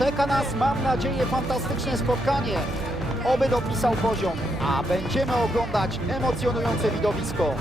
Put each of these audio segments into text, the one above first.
Czeka nas, mam nadzieję, fantastyczne spotkanie. Oby dopisał poziom, a będziemy oglądać emocjonujące widowisko.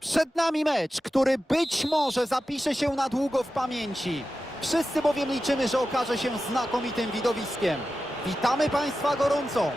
Przed nami mecz, który być może zapisze się na długo w pamięci. Wszyscy bowiem liczymy, że okaże się znakomitym widowiskiem. Witamy Państwa gorąco.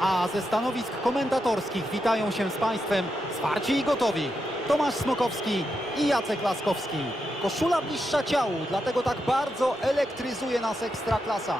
A ze stanowisk komentatorskich witają się z Państwem zwarci i gotowi. Tomasz Smokowski i Jacek Laskowski. Koszula bliższa ciału, dlatego tak bardzo elektryzuje nas Ekstraklasa.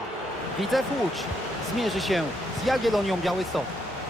Widzew Łódź zmierzy się z Jagiellonią Białystok.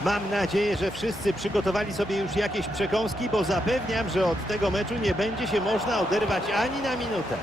Mam nadzieję, że wszyscy przygotowali sobie już jakieś przekąski, bo zapewniam, że od tego meczu nie będzie się można oderwać ani na minutę.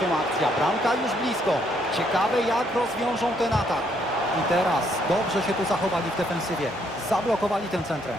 Się akcja, bramka już blisko. Ciekawe jak rozwiążą ten atak. I teraz dobrze się tu zachowali w defensywie. Zablokowali tę centrę.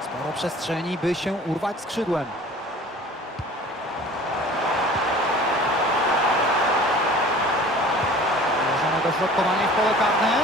Sporo przestrzeni, by się urwać skrzydłem. Dośrodkowanie w pole karne.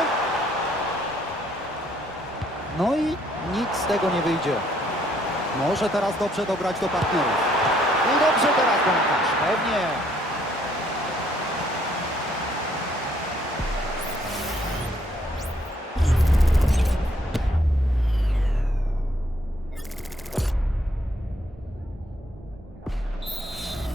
No i nic z tego nie wyjdzie. Może teraz dobrze dobrać do partnerów. I dobrze teraz bramkarz, pewnie.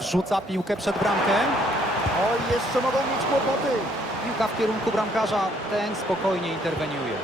Wrzuca piłkę przed bramkę. Oj, jeszcze mogą mieć kłopoty. Piłka w kierunku bramkarza, ten spokojnie interweniuje.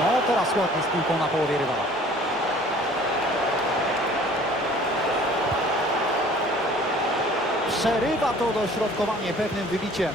No, teraz ładnie z piłką na połowie rywala. Przerywa to dośrodkowanie pewnym wybiciem.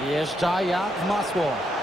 Wjeżdża jak masło.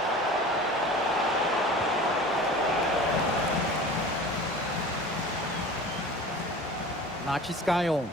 Naciskają.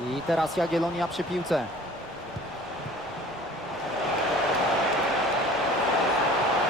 I teraz Jagiellonia przy piłce.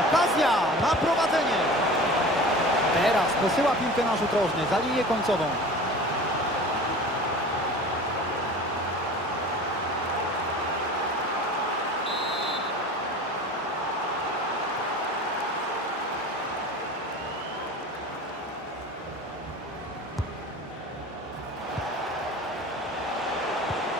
Okazja na prowadzenie. Teraz posyła piłkę na rzut rożny za linię końcową.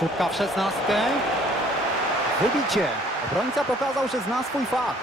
Szutka w szesnastkę. Wybicie. Obrońca pokazał, że zna swój fach.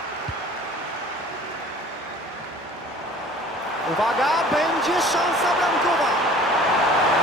Uwaga, będzie szansa bramkowa.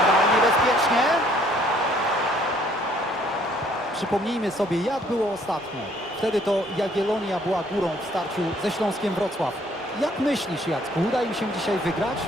Nadal niebezpiecznie. Przypomnijmy sobie, jak było ostatnio. Wtedy to Jagiellonia była górą w starciu ze Śląskiem Wrocław. Jak myślisz, Jacku, uda im się dzisiaj wygrać?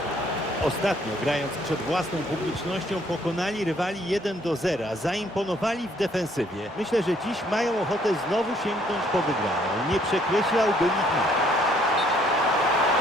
Ostatnio, grając przed własną publicznością, pokonali rywali 1 do 0, zaimponowali w defensywie. Myślę, że dziś mają ochotę znowu sięgnąć po wygraną. Nie przekreślałbym ich nikt.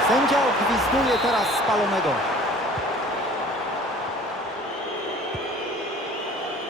Sędzia gwizduje teraz spalonego.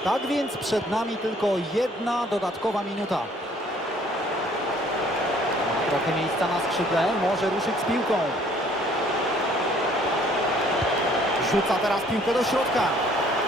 Tak więc przed nami tylko jedna dodatkowa minuta. Trochę miejsca na skrzydle, może ruszyć z piłką. Rzuca teraz piłkę do środka.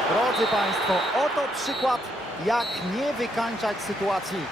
Drodzy Państwo, oto przykład, jak nie wykańczać sytuacji.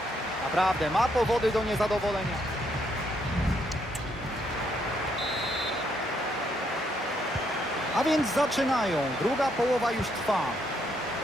Naprawdę, ma powody do niezadowolenia. A więc zaczynają. Druga połowa już trwa.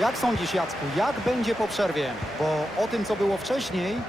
Jak sądzisz, Jacku, jak będzie po przerwie? Bo o tym, co było wcześniej,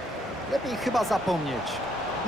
lepiej chyba zapomnieć.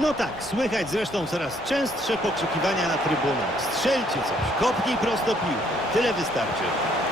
No tak, słychać zresztą coraz częstsze pokrzykiwania na trybunach. Strzelcie coś, kopnij prosto piłkę. Tyle wystarczy.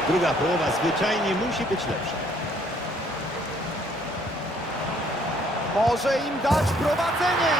Druga połowa zwyczajnie musi być lepsza. Może im dać prowadzenie!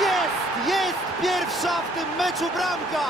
Jest! Jest! Pierwsza w tym meczu bramka!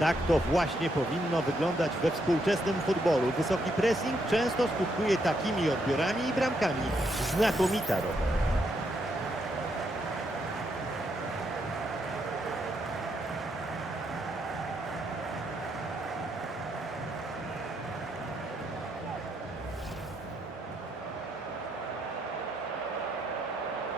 Tak to właśnie powinno wyglądać we współczesnym futbolu. Wysoki pressing często skutkuje takimi odbiorami i bramkami. Znakomita rola.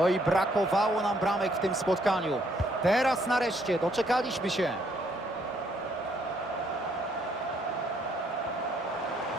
Oj, brakowało nam bramek w tym spotkaniu. Teraz nareszcie doczekaliśmy się.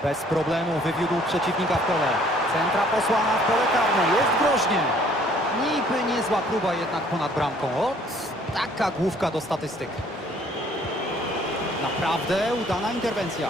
Bez problemu wywiódł przeciwnika w kole. Centra posłana w pole karne. Jest groźnie. Niby niezła próba jednak ponad bramką. O, taka główka do statystyk. Naprawdę udana interwencja.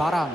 Baran.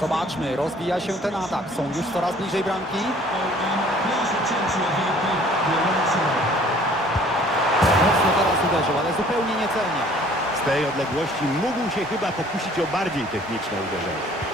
Zobaczmy, rozwija się ten atak. Są już coraz bliżej bramki. Mocno teraz uderzył, ale zupełnie niecelnie. Z tej odległości mógł się chyba pokusić o bardziej techniczne uderzenie.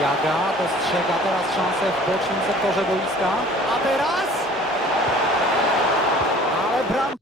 Jaga dostrzega teraz szansę w bocznym sektorze boiska. A teraz? Ale bram...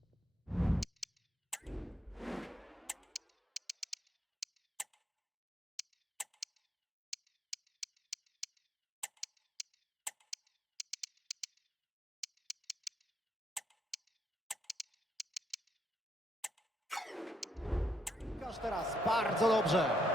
Teraz bardzo dobrze.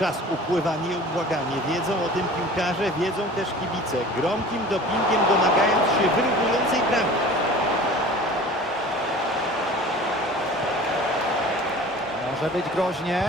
Czas upływa nieubłaganie. Wiedzą o tym piłkarze, wiedzą też kibice. Gromkim dopingiem domagając się wyrównującej bramki. Może być groźnie.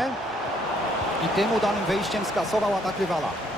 I tym udanym wejściem skasował atak rywala.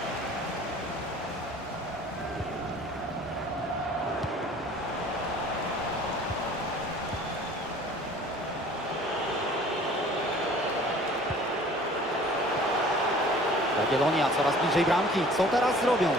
Jagiellonia coraz bliżej bramki. Co teraz zrobią?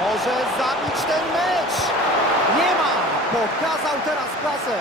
Może zabić ten mecz! Nie ma! Pokazał teraz klasę.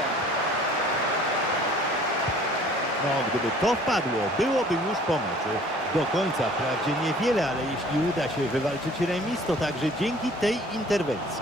No, gdyby to wpadło, byłoby już po meczu. Do końca wprawdzie niewiele, ale jeśli uda się wywalczyć remis, to także dzięki tej interwencji.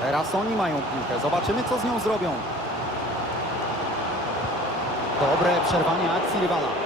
Teraz oni mają piłkę. Zobaczymy, co z nią zrobią. Dobre przerwanie akcji rywala.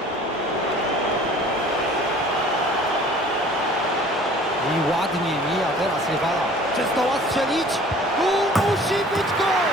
I ładnie mija teraz rywala. Czy zdoła strzelić? Tu musi być gol!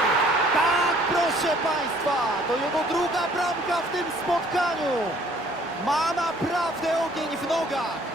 Tak, proszę Państwa! To jego druga bramka w tym spotkaniu! Ma naprawdę ogień w nogach!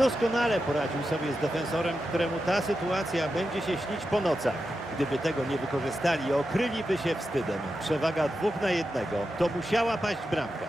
Doskonale poradził sobie z defensorem, któremu ta sytuacja będzie się śnić po nocach. Gdyby tego nie wykorzystali, okryliby się wstydem. Przewaga dwóch na jednego. To musiała paść bramka.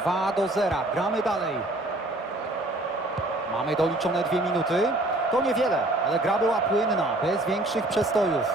Dwa do zera. Gramy dalej. Mamy doliczone dwie minuty. To niewiele, ale gra była płynna, bez większych przestojów.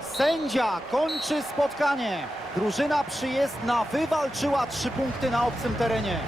Sędzia kończy spotkanie. Drużyna przyjezdna wywalczyła trzy punkty na obcym terenie.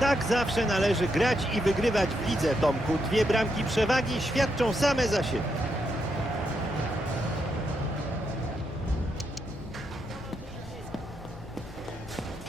Tak zawsze należy grać i wygrywać w lidze, Tomku. Dwie bramki przewagi świadczą same za siebie.